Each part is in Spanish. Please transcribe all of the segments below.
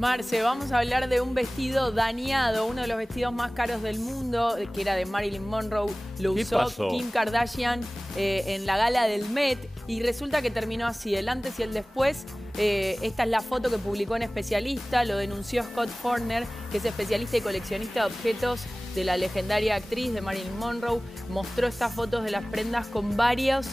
Marce, vamos a hablar de un vestido dañado, uno de los vestidos más caros del mundo, que era de Marilyn Monroe. Lo ¿Qué usó? Kim Kardashian eh, en la gala del Met y resulta que terminó así, el antes y el después. Eh, esta es la foto que publicó en Especialista, lo denunció Scott Horner, que es especialista y coleccionista de objetos de la legendaria actriz de Marilyn Monroe. Mostró estas fotos de las prendas con varios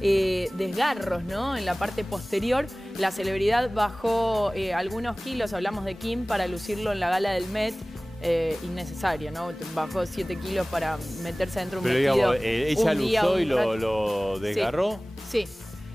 eh, desgarros, ¿no? En la parte posterior, la celebridad bajó eh, algunos kilos, hablamos de Kim, para lucirlo en la gala del Met. eh, innecesario, ¿no? Bajó 7 kilos para meterse dentro de un Pero vestido. digamos, eh, ella un lo día, usó y lo, lo desgarró. Sí.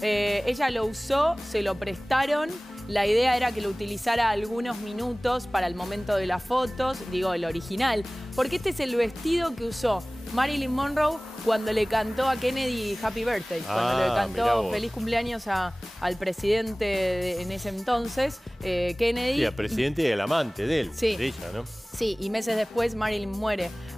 Ella lo usó, se lo prestaron. La idea era que lo utilizara algunos minutos para el momento de las fotos, digo, el original. Porque este es el vestido que usó Marilyn Monroe cuando le cantó a Kennedy Happy Birthday. Cuando Ah, le mirá cantó feliz cumpleaños a- al presidente de- en ese entonces, eh, Kennedy. Sí, al presidente y el amante de él, Sí. de ella, ¿no? Sí, y meses después Marilyn muere.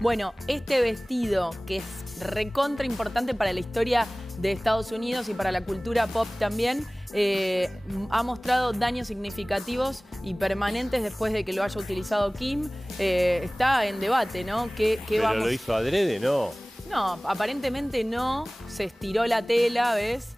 Bueno, este vestido, que es recontra importante para la historia de Estados Unidos y para la cultura pop también, eh, ha mostrado daños significativos y permanentes después de que lo haya utilizado Kim. Eh, está en debate, ¿no? ¿Qué, qué Pero vamos... lo hizo adrede, no. No, aparentemente no. Se estiró la tela, ¿ves?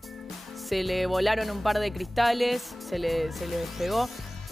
Se le volaron un par de cristales, se le, se le despegó.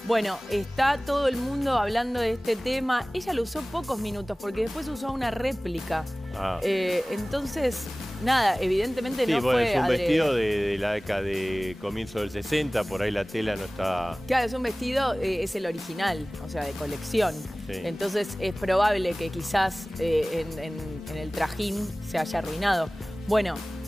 Bueno, está todo el mundo hablando de este tema. Ella lo usó pocos minutos porque después usó una réplica. Ah. Eh, entonces, nada, evidentemente Sí, no bueno, fue es un adrede. vestido de, de la década de comienzo del 60, por ahí la tela no está... Claro, es un vestido, eh, es el original, o sea, de colección. Sí. Entonces es probable que quizás eh, en, en- en el trajín se haya arruinado. Bueno,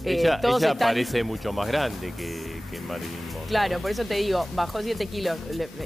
ella todos ella están... parece mucho más grande que, que Marilyn Monroe. Claro, por eso te digo, bajó 7 kilos.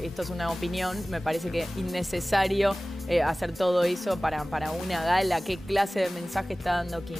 Esto es una opinión, me parece que innecesario eh, hacer todo eso para, para una gala. ¿Qué clase de mensaje está dando Kim?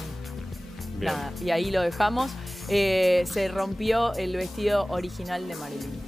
Bien. Nada, y ahí lo dejamos. Eh, se rompió el vestido original de Marilyn.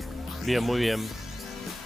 Bien, muy bien.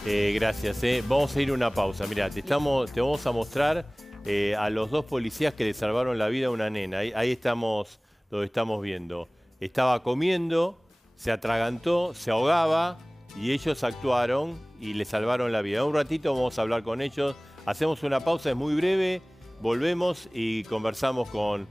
Eh, gracias. eh. Vamos a ir a una pausa. Mira, te, estamos, te vamos a mostrar eh, a los dos policías que le salvaron la vida a una nena. Ahí, ahí estamos, lo estamos viendo. Estaba comiendo, se atragantó, se ahogaba y ellos actuaron y le salvaron la vida. Un ratito vamos a hablar con ellos. Hacemos una pausa, es muy breve. Volvemos y conversamos con